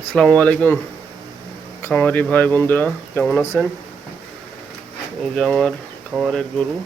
আসসালামু আলাইকুম খামারি ভাই বন্ধুরা কেমন আছেন? এই যে আমার খামারের গরু।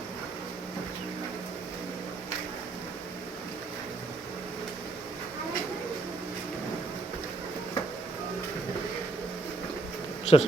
স্যার।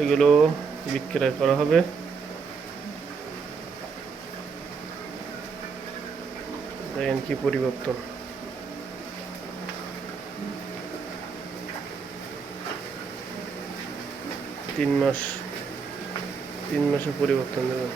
এগুলো বিক্রয় করা হবে। দেখেন কি পরিবর্তন। তিন মাস, তিন মাসে পরিবর্তন দেবেন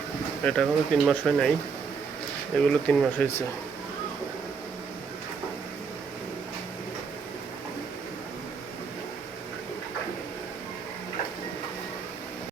এটা এখনও তিন মাস হয় নাই। এগুলো তিন মাস হয়েছে।